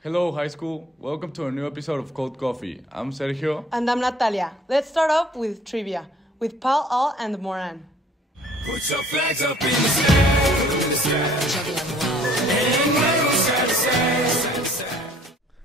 Hello, high school. Welcome to a new episode of Cold Coffee. I'm Sergio. And I'm Natalia. Let's start off with trivia with Paul All and Moran. Put your flags up in the sky.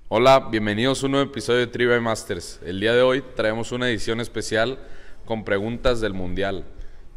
Hola, bienvenidos a un nuevo episodio de Trivia Masters. El día de hoy traemos una edición especial con preguntas del Mundial.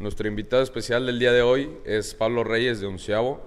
Nuestro invitado especial del día de hoy es Pablo Reyes de Onceavo.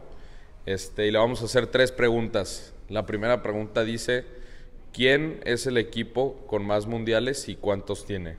Este, y le vamos a hacer tres preguntas. La primera pregunta dice, ¿quién es el equipo con más mundiales y cuántos tiene?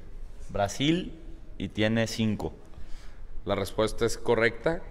Brasil y tiene cinco. La respuesta es correcta.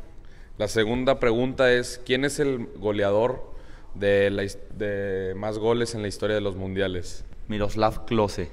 La segunda pregunta es, ¿quién es el goleador de, la de más goles en la historia de los mundiales? Miroslav Klose.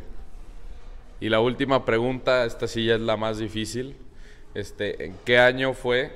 Y la última pregunta, esta sí ya es la más difícil. Este, ¿En qué año fue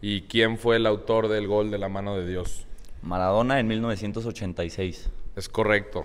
y quién fue el autor del gol de la mano de Dios? Maradona en 1986. Es correcto.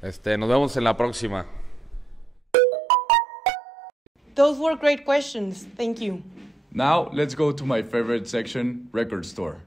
Este, nos vemos en la próxima. Those were great questions. Thank you. Now, let's go to my favorite section, Record Store.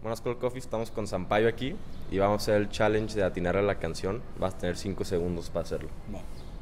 Buenas Cold Coffee, estamos con Sampaio aquí y vamos a hacer el challenge de atinar a la canción. Vas a tener 5 segundos para hacerlo.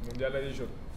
Mundial Edition.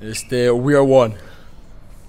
Este, We Are One.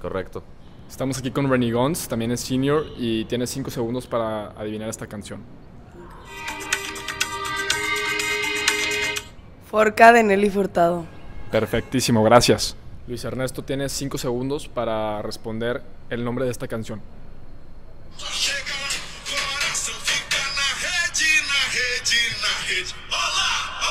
Correcto. Estamos aquí con Rennie Gons, también es senior y tiene 5 segundos para adivinar esta canción. Forca de Nelly Furtado. Perfectísimo, gracias. Luis Ernesto tiene 5 segundos para responder el nombre de esta canción.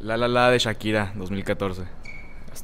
La La La de Shakira, 2014.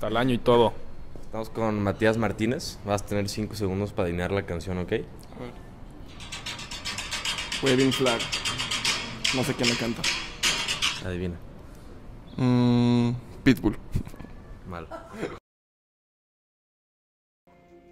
Hasta el año y todo. Estamos con Matías Martínez. Vas a tener 5 segundos para adivinar la canción, ¿ok? Waving Flag. No sé quién me canta. Adivina. Mm, Pitbull. Mal.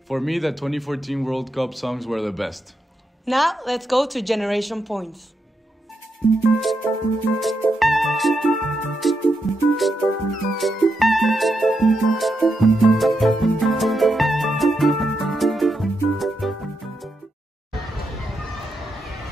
For me, the 2014 World Cup songs were the best. Now, let's go to generation points.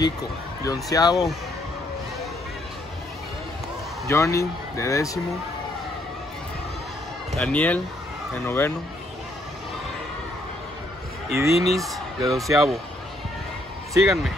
Kiko, de onceavo. Johnny, de décimo. Daniel, de noveno. Y Dinis, de doceavo. Síganme.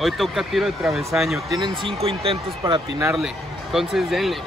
Hoy toca tiro de travesaño. Tienen cinco intentos para atinarle. Entonces denle.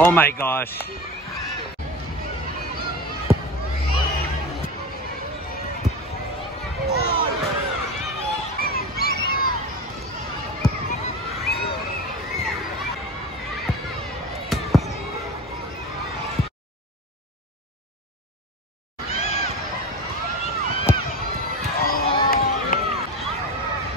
Oh my gosh.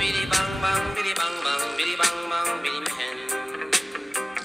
Biddy biddy bang bang biddy bang bang biddy bang bang biddy man.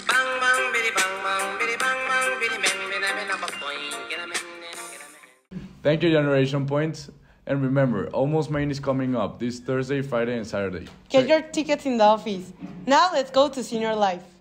Bang bang biddy bang bang biddy bang bang biddy man biddy man up a point get a man get a man. Thank you, Generation Points. And remember, Almost Main is coming up this Thursday, Friday, and Saturday. Get your tickets in the office. Now, let's go to senior life.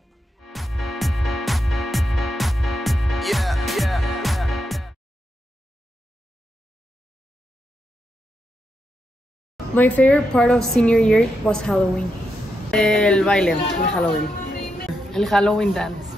My favorite part of senior year was Halloween. El baile de Halloween. El Halloween dance.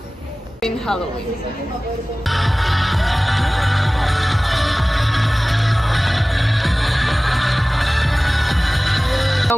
In Halloween.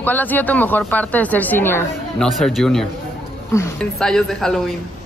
¿Cuál ha sido tu mejor parte de ser senior? No ser junior. Ensayos de Halloween.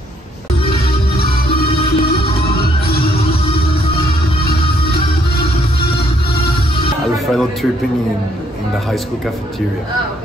Alfredo tripping in, in the high school cafeteria. Oh,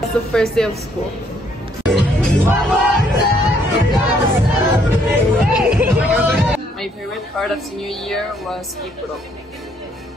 it's the first day of school. My favorite part of senior year was Ipro.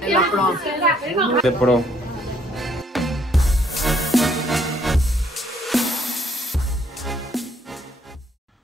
La prom. De pro.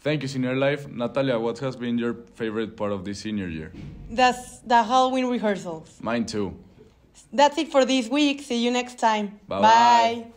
Thank you, senior life. Natalia, what has been your favorite part of this senior year? That's the Halloween rehearsals. Mine too. That's it for this week. See you next time. Bye-bye. Bye.